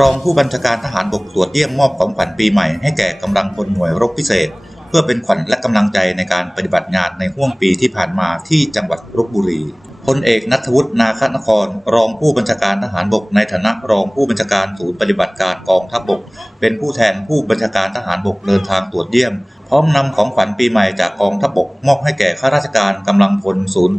รองผู้บัญชาการทหารบกตรวจเยี่ยมมอบของขวัญปีใหม่ให้แก่กำลังพลหน่วยรบพิเศษ เพื่อเป็นขวัญและกำลังใจในการปฏิบัติงานในห่วงปีที่ผ่านมาที่จังหวัดลบบุรีพลเอกนัทวุฒินาคนคร รองผู้บัญชาการทหารบกในฐานะรองผู้บัญชาการศูนย์ปฏิบัติการกองทัพบก เป็นผู้แทนผู้บัญชาการทหารบกเดินทางตรวจเยี่ยม พร้อมนำของขวัญปีใหม่จากกองทัพบก มอบให้แก่ข้าราชการกำลังพลศูนย์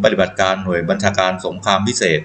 ปฏิบัติการหน่วยบัญชาการสงครามพิเศษ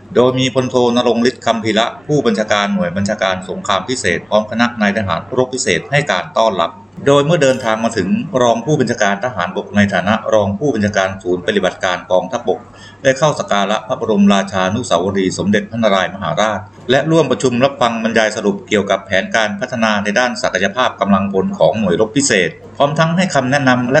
โดยมีพลโทนรงฤทธิ์คำพิระผู้บัญชาการหน่วยบัญชาการสงครามพิเศษพร้อมคณะนายทหารรบพิเศษให้การต้อนรับ โดยเมื่อเดินทางมาถึงรองผู้บัญชาการทหารบกในฐานะรองผู้บัญชาการศูนย์ปฏิบัติการกองทัพบก ได้เข้าสักการะพระบรมราชานุสาวรีย์สมเด็จพระนารายณ์มหาราช และร่วมประชุมรับฟังบรรยายสรุปเกี่ยวกับแผนการพัฒนาในด้านศักยภาพกำลังพลของหน่วยรบพิเศษ พร้อมทั้งให้คำแนะนำและ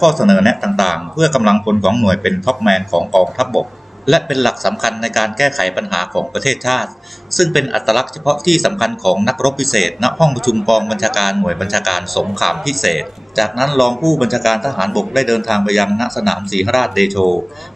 ข้อเสนอแนะต่างๆ เพื่อกำลังพลของหน่วยเป็นท็อปแมนของกองทัพบก และเป็นหลักสำคัญในการแก้ไขปัญหาของประเทศชาติ ซึ่งเป็นอัตลักษณ์เฉพาะที่สำคัญของนักรบพิเศษ ณ ห้องประชุมกองบัญชาการหน่วยบัญชาการสงครามพิเศษ จากนั้นรองผู้บัญชาการทหารบกได้เดินทางไปยังณสนามศรีหราชเดโช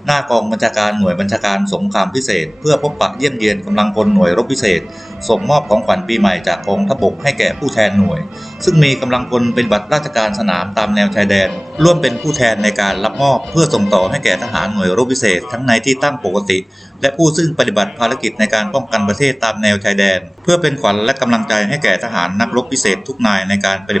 หน้ากองบัญชาการหน่วยบัญชาการสงครามพิเศษ เพื่อพบปะเยี่ยมเยียนกำลังพลหน่วยรบพิเศษ ส่งมอบของขวัญปีใหม่จากกองทัพบกให้แก่ผู้แทนหน่วย ซึ่งมีกำลังพลเป็นบัตรราชการสนามตามแนวชายแดน ร่วมเป็นผู้แทนในการรับมอบ เพื่อส่งต่อให้แก่ทหารหน่วยรบพิเศษ ทั้งในที่ตั้งปกติ และผู้ซึ่งปฏิบัติภารกิจในการป้องกันประเทศตามแนวชายแดน เพื่อเป็นขวัญและกำลังใจให้แก่ทหารนักรบพิเศษทุกนายในการปฏิ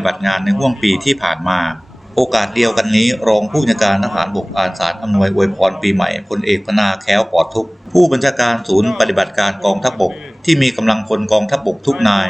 บัติงานในห่วงปีที่ผ่านมา โอกาสเดียวกันนี้ รองผู้บัญชาการทหารบกอ่านสารอำนวยอวยพรปีใหม่พลเอกพนาแค้วปลอดทุกผู้บัญชาการศูนย์ปฏิบัติการกองทัพบก ที่มีกำลังพลกองทัพบกทุกนาย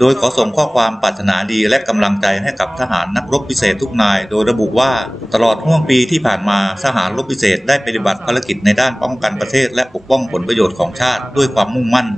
โดยขอส่งข้อความปรารถนาดีและกำลังใจให้กับทหารนักรบพิเศษทุกนาย โดยระบุว่าตลอดห่วงปีที่ผ่านมาทหารรบพิเศษได้ปฏิบัติภารกิจในด้านป้องกันประเทศ และปกป้องผลประโยชน์ของชาติด้วยความมุ่งมั่น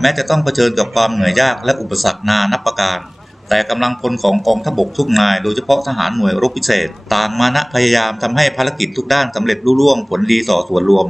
แม้จะต้องเผชิญกับความเหนื่อยยากและอุปสรรคนานับประการแต่กำลังพลของกองทัพบกทุกนาย โดยเฉพาะทหารหน่วยรบพิเศษ ต่างมานะพยายามทำให้ภารกิจทุกด้านสำเร็จลุล่วงผลดีต่อส่วนรวม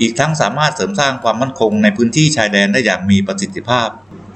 อีกทั้งสามารถเสริมสร้างความมั่นคงในพื้นที่ชายแดนได้อย่างมีประสิทธิภาพ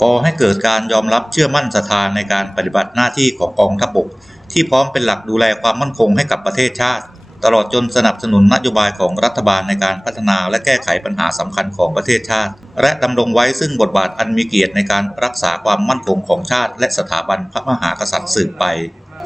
ก่อให้เกิดการยอมรับเชื่อมั่นศรัทธาในการปฏิบัติหน้าที่ของกองทัพบก ที่พร้อมเป็นหลักดูแลความมั่นคงให้กับประเทศชาติ ตลอดจนสนับสนุนนโยบายของรัฐบาลในการพัฒนาและแก้ไขปัญหาสำคัญของประเทศชาติ และดำรงไว้ซึ่งบทบาทอันมีเกียรติในการรักษาความมั่นคงของชาติ และสถาบันพระมหากษัตริย์สืบไป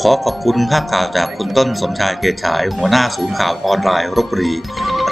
ขอขอบคุณภาพข่าวจากคุณต้นสมชายเกตฉาย หัวหน้าศูนย์ข่าวออนไลน์รบบุรี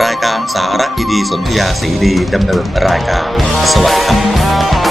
รายการสาระดีๆสนธยาสีดีดำเนินรายการ สวัสดีครับ